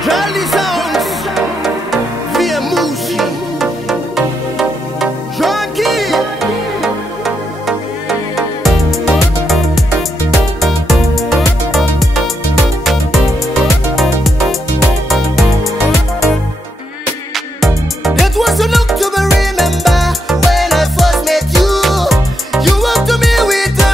Charlie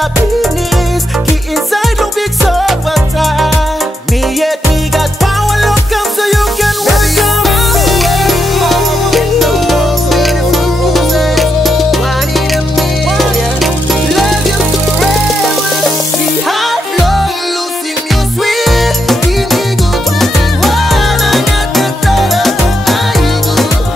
happiness. Keep